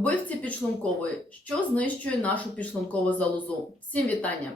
Вбивці підшлункової, що знищує нашу підшлункову залозу. Всім вітання!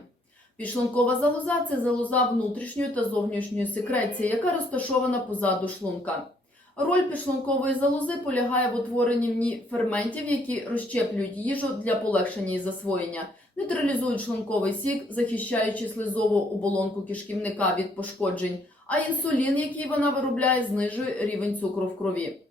Підшлункова залоза це залоза внутрішньої та зовнішньої секреції, яка розташована позаду шлунка. Роль підшлункової залози полягає в утворенні в ній ферментів, які розщеплюють їжу для полегшення її засвоєння, нейтралізують шлунковий сік, захищаючи слизову оболонку кишківника від пошкоджень, а інсулін, який вона виробляє, знижує рівень цукру в крові.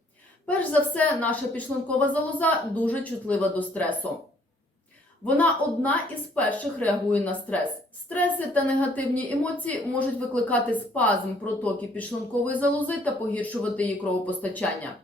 Перш за все, наша підшлункова залоза дуже чутлива до стресу. Вона одна із перших реагує на стрес. Стреси та негативні емоції можуть викликати спазм протоки підшлункової залози та погіршувати її кровопостачання.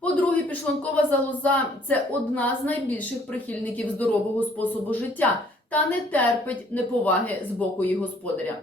По-друге, підшлункова залоза це одна з найбільших прихильників здорового способу життя та не терпить неповаги з боку її господаря.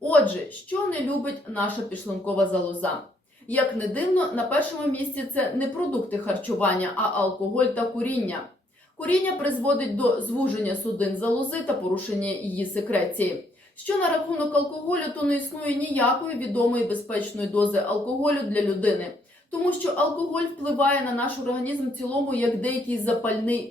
Отже, що не любить наша підшлункова залоза? Як не дивно, на першому місці це не продукти харчування, а алкоголь та куріння. Куріння призводить до звуження судин залози та порушення її секреції. Що на рахунок алкоголю, то не існує ніякої відомої безпечної дози алкоголю для людини, тому що алкоголь впливає на наш організм в цілому як деякий запальний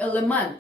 елемент.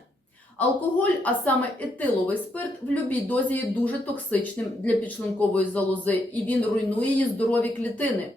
Алкоголь, а саме етиловий спирт, в будь-якій дозі є дуже токсичним для підшлункової залози, і він руйнує її здорові клітини.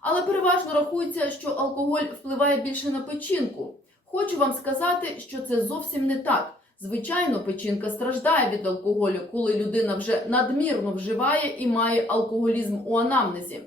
Але переважно рахується, що алкоголь впливає більше на печінку. Хочу вам сказати, що це зовсім не так. Звичайно, печінка страждає від алкоголю, коли людина вже надмірно вживає і має алкоголізм у анамнезі.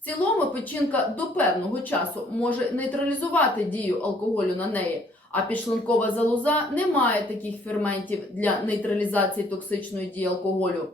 В цілому печінка до певного часу може нейтралізувати дію алкоголю на неї, а підшлункова залоза не має таких ферментів для нейтралізації токсичної дії алкоголю.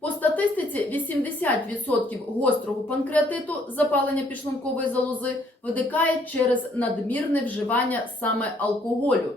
По статистиці 80% гострого панкреатиту запалення підшлункової залози виникає через надмірне вживання саме алкоголю.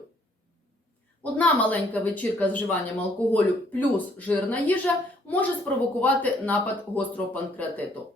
Одна маленька вечірка з вживанням алкоголю плюс жирна їжа може спровокувати напад гострого панкреатиту.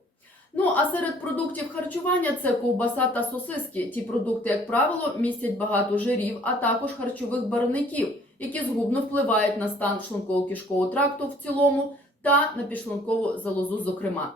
Ну а серед продуктів харчування це ковбаса та сосиски. Ті продукти, як правило, містять багато жирів, а також харчових барвників, які згубно впливають на стан шлунково-кишкового тракту в цілому та на підшлункову залозу, зокрема.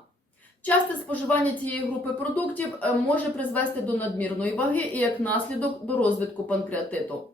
Часте споживання цієї групи продуктів е, може призвести до надмірної ваги і як наслідок до розвитку панкреатиту.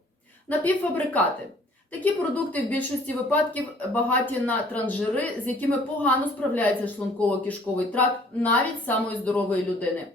Напівфабрикати. Такі продукти в більшості випадків багаті на трансжири, з якими погано справляється шлунково-кишковий тракт навіть самої здорової людини.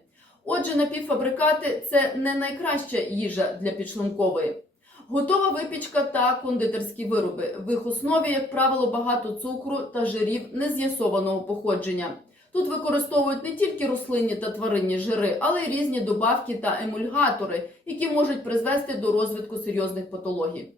Отже, напівфабрикати це не найкраща їжа для підшлункової. Готова випічка та кондитерські вироби. В їх основі, як правило, багато цукру та жирів нез'ясованого походження. Тут використовують не тільки рослинні та тваринні жири, але й різні добавки та емульгатори, які можуть призвести до розвитку серйозних патологій.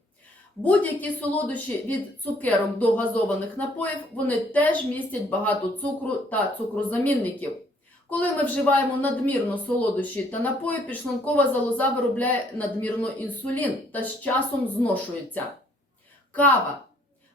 Будь-які солодощі від цукерок до газованих напоїв вони теж містять багато цукру та цукрозамінників. Коли ми вживаємо надмірно солодощі та напої, підшлункова залоза виробляє надмірно інсулін та з часом зношується. Кава.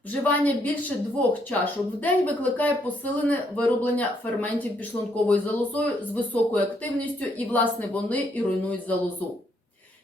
Вживання більше двох чашок в день викликає посилене вироблення ферментів підшлунковою залозою з високою активністю, і, власне, вони і руйнують залозу.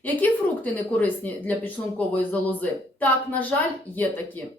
Які фрукти не корисні для підшлункової залози? Так, на жаль, є такі.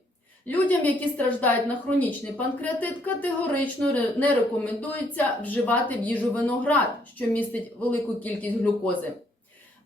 Людям, які страждають на хронічний панкреатит, категорично не рекомендується вживати в їжу виноград, що містить велику кількість глюкози.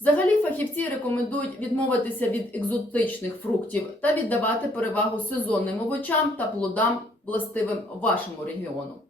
Взагалі, фахівці рекомендують відмовитися від екзотичних фруктів та віддавати перевагу сезонним овочам та плодам, властивим вашому регіону.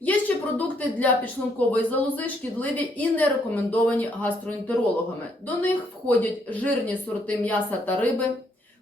Є ще продукти для підшлункової залози, шкідливі і не рекомендовані гастроентерологами. До них входять жирні сорти м'яса та риби,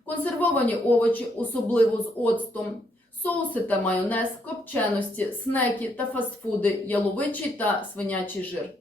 консервовані овочі, особливо з оцтом, соуси та майонез, копченості, снеки та фастфуди, яловичий та свинячий жир.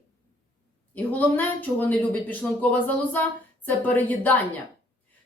І головне, чого не любить підшлункова залоза, це переїдання.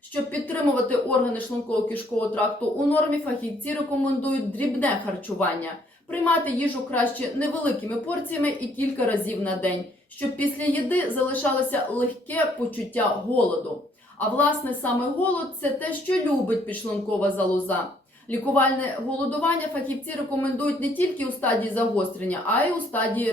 Щоб підтримувати органи шлунково-кишкового тракту у нормі, фахівці рекомендують дрібне харчування, приймати їжу краще невеликими порціями і кілька разів на день, щоб після їди залишалося легке почуття голоду. А власне саме голод це те, що любить підшлункова залоза. Лікувальне голодування фахівці рекомендують не тільки у стадії загострення, а й у стадії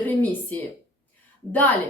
ремісії. Далі.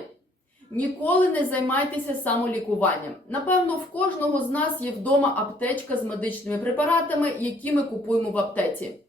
Ніколи не займайтеся самолікуванням. Напевно, в кожного з нас є вдома аптечка з медичними препаратами, які ми купуємо в аптеці.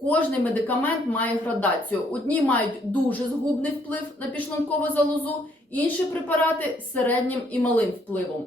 Кожний медикамент має градацію. Одні мають дуже згубний вплив на підшлункову залозу, інші препарати з середнім і малим впливом.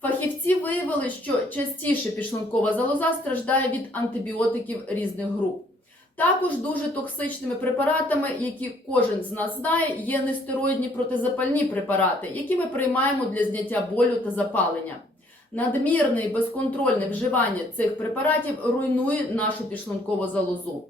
Фахівці виявили, що частіше підшлункова залоза страждає від антибіотиків різних груп. Також дуже токсичними препаратами, які кожен з нас знає, є нестероїдні протизапальні препарати, які ми приймаємо для зняття болю та запалення. Надмірне і безконтрольне вживання цих препаратів руйнує нашу підшлункову залозу.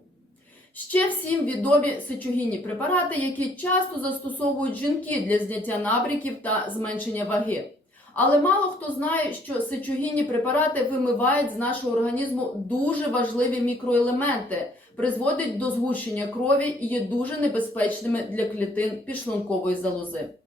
Ще всім відомі сечогінні препарати, які часто застосовують жінки для зняття набріків та зменшення ваги. Але мало хто знає, що сечогінні препарати вимивають з нашого організму дуже важливі мікроелементи, призводять до згущення крові і є дуже небезпечними для клітин підшлункової залози.